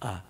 Ah.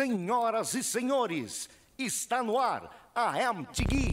Senhoras e senhores, está no ar a MTV.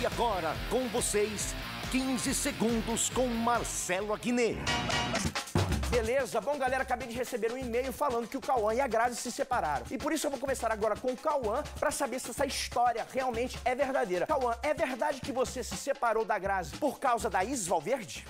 E agora, com vocês, 15 segundos com Marcelo Aguiné. Beleza? Bom, galera, acabei de receber um e-mail falando que o Cauã e a Grazi se separaram. E por isso eu vou começar agora com o Cauã pra saber se essa história realmente é verdadeira. Cauã, é verdade que você se separou da Grazi por causa da Isis Valverde?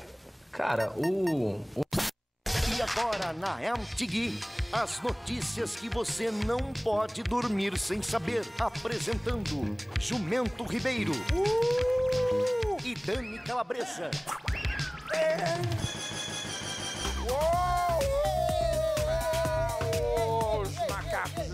Cara, o. o... E agora na MTV, as notícias que você não pode dormir sem saber. Apresentando Jumento Ribeiro Uh! e Dani Calabresa. Os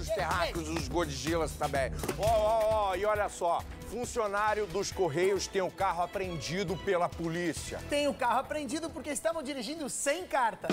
os terráqueos, os Godzillas também. Ó, ó, ó, e olha só. Funcionário dos Correios tem o carro apreendido pela polícia. Tem o carro apreendido porque estavam dirigindo sem carta.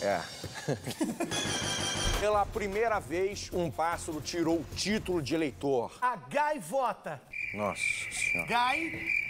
É. Pela primeira vez, um pássaro tirou o título de eleitor. A gaivota. Nossa senhora. Gai.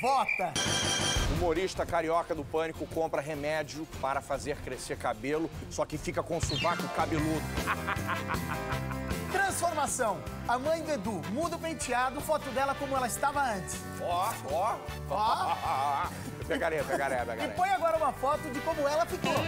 Vota. Humorista carioca do Pânico compra remédio para fazer crescer cabelo, só que fica com o sovaco cabeludo. Transformação. A mãe do Edu muda o penteado, foto dela como ela estava antes. Ó, ó. Ó. Pegarei, pegarei, E pegarei. põe agora uma foto de como ela ficou.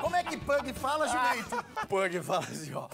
Como é que Pug fala, Jumento? Pug fala assim, ó.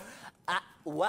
Uau!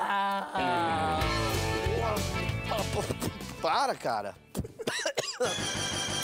Para, cara.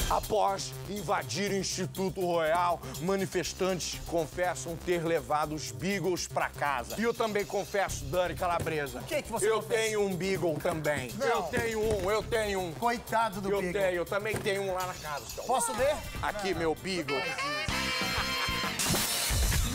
Após invadir o Instituto Royal, manifestantes confessam ter levado os Beagles pra casa. E eu também confesso, Dani Calabresa. O que que você Eu confessa? tenho um Beagle também. Não. Eu tenho um, eu tenho um. Coitado do eu Beagle. tenho, eu também tenho um lá na casa. senhor. Posso ver? Aqui, meu Beagle.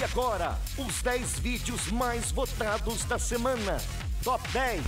E agora, os 10 vídeos mais votados da semana. Top 10.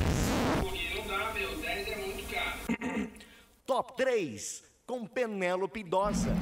Porque não dá, meu. 10 é muito caro. Top 3, com Penélope Idosa.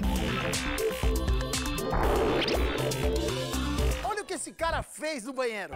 Olha o que esse cara fez no banheiro.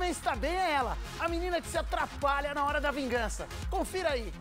Também está bem é ela, a menina que se atrapalha na hora da vingança. Confira aí.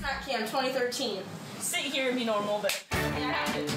Not Cam, 2013. Sit here and be normal, but. Yeah, I have to.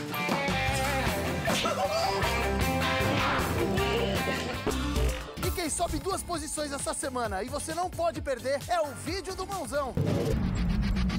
E quem sobe duas posições essa semana e você não pode perder é o vídeo do mãozão.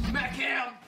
Smack him!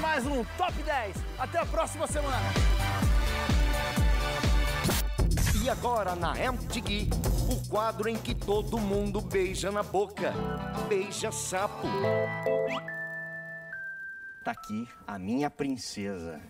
Mais um Top 10. Até a próxima semana. E agora na MTV, o quadro em que todo mundo beija na boca. Beija sapo. Tá aqui a minha princesa.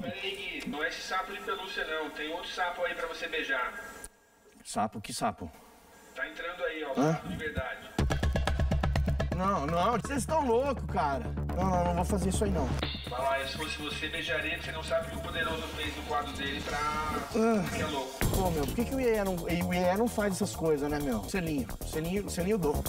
Peraí, Gui. Não é esse sapo de pelúcia, não. Tem outro sapo aí pra você beijar. Sapo, que sapo? Tá entrando aí, ó. Hã? Sapo de verdade. Não, não, vocês estão loucos, cara. Não, não, não vou fazer isso aí, não. Fala, se fosse você, beijaria, que você não sabe o que o Poderoso fez no quadro dele pra... Que é louco. Pô, meu, por que, que o IE não, o IE não faz essas coisas, né, meu? Selinho, selinho, selinho dou.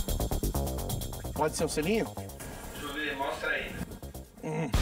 Pode ser o selinho? Deixa eu ver, mostra aí. Hum,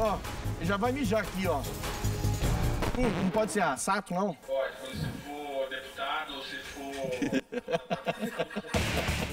Ó, já vai mijar aqui, ó. Hum, não pode ser a sato, não? Pode,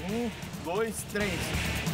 Um, dois, três.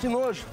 Que nojo.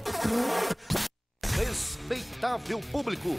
Respeitável público,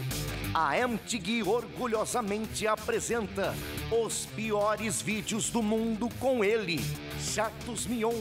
a MTV orgulhosamente apresenta os piores vídeos do mundo com ele, Chatos Mion.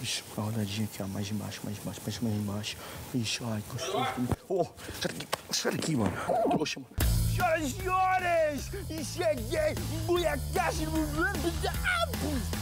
Ixi, uma rodadinha aqui, ó. Mais embaixo, mais embaixo, mais mais embaixo. Ixi, ai, gostoso. Ô, sai daqui, sai daqui, mano. Trouxa, mano. Senhoras e senhores, e cheguei, molecagem,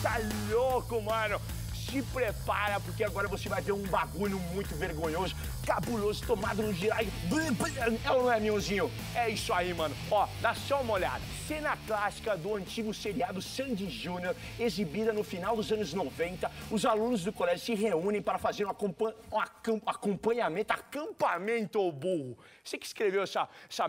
tá louco, mano. Se prepara, porque agora você vai ver um bagulho muito vergonhoso, cabuloso, tomado no girar. É ou não é, Mionzinho? É isso aí, mano. Ó, dá só uma olhada. Cena clássica do antigo seriado Sandy Júnior, exibida no final dos anos 90. Os alunos do colégio se reúnem para fazer um, acompan um acompanhamento, acampamento, ô burro. Você que escreveu essa, essa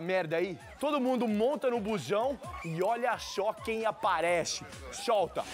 merda aí? Todo mundo monta no busão e olha só quem aparece. Solta.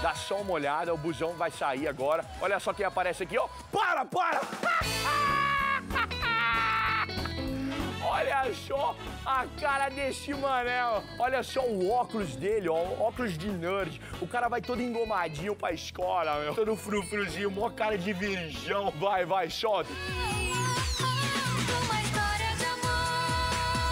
Dá só uma olhada, o busão vai sair agora. Olha só quem aparece aqui, ó. Para, para! Olha só a cara desse mané, ó. Olha só o óculos dele, ó. Óculos de nerd. O cara vai todo engomadinho pra escola, meu. Todo frufruzinho, mó cara de virgão. Vai, vai, solta.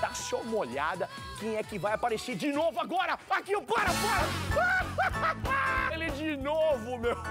Dá só uma olhada quem é que vai aparecer de novo agora. Aqui, ó. Para, para! Ele de novo, meu.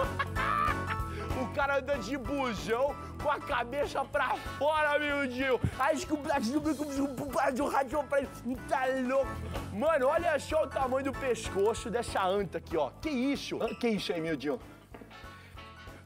O cara anda de bujão com a cabeça pra fora, meu Deus. Acho que o Brasil do rádio pra ele. Tá louco. Mano, olha só o tamanho do pescoço dessa anta aqui, ó. Que isso? Que isso aí, meu Deus?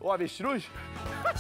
O avestruz?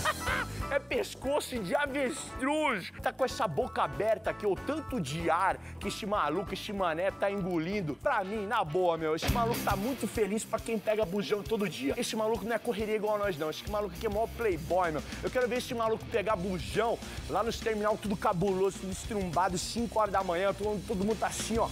é pescoço de avestruz. Tá com essa boca aberta aqui, o tanto de ar que esse maluco, esse mané tá engolindo. Pra mim, na boa, meu, esse maluco tá muito feliz pra quem pega bujão todo dia. Esse maluco não é correria igual a nós, não. Esse maluco aqui é maior playboy, meu. Eu quero ver esse maluco pegar bujão lá nos terminal, tudo cabuloso, tudo estrumbado, 5 horas da manhã, todo mundo tá assim, ó.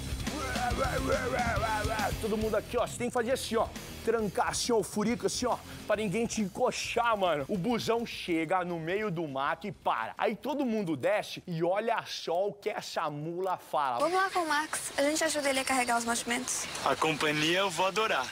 Todo mundo aqui, ó. Você tem que fazer assim, ó. Trancar assim, ó, o furico assim, ó, pra ninguém te encoxar, mano. O busão chega no meio do mato e para. Aí todo mundo desce e olha só o que essa mula fala. Vamos lá com o Max. A gente ajuda ele a carregar os mantimentos. A companhia eu vou adorar.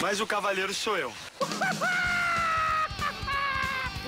Mas o cavaleiro sou eu.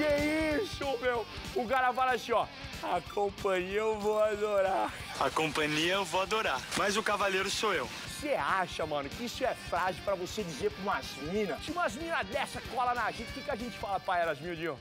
Que isso, meu? O cara fala assim, ó. A companhia eu vou adorar. A companhia eu vou adorar. Mas o cavaleiro sou eu. Você acha, mano, que isso é frase pra você dizer pra umas minas? Se umas minas dessa cola na gente, o que, que a gente fala pra elas, Mildinho?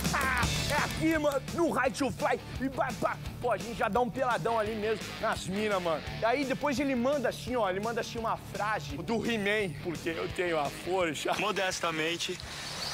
é aqui, mano, no Right to Fly. E vai, pá. Pô, a gente já dá um peladão ali mesmo nas minas, mano. E aí depois ele manda assim, ó, ele manda assim uma frase do He-Man, porque eu tenho a força. Modestamente,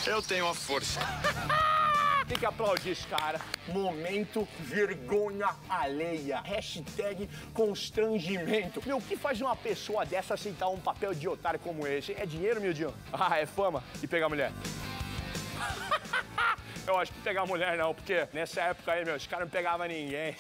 eu tenho a força. Tem que aplaudir esse cara. Momento vergonha alheia. Hashtag constrangimento. Meu, o que faz uma pessoa dessa aceitar um papel de otário como esse? É dinheiro, Mildinho? Ah, é fama e pegar mulher. Eu acho que pegar mulher não, porque nessa época aí, meu, os caras não pegavam ninguém.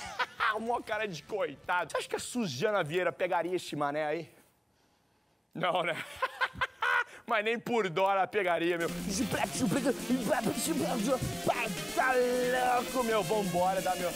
Uma cara de coitado. Você acha que a Suzana Vieira pegaria esse mané aí? Não, né? Mas nem por dó ela pegaria, meu. Tá louco, meu. Vambora, dá meu.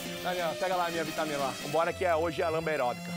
Pega lá a minha vitamina lá. Vambora que é, hoje é a lamba aeróbica.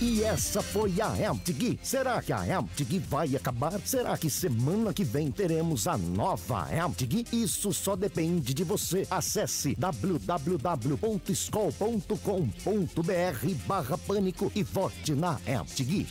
E essa foi a MTG. Será que a MTG vai acabar? Será que semana que vem teremos a nova MTG? Isso só depende de você. Acesse www.escol.com.br barra pânico e vote na MTG.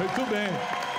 Muito bem.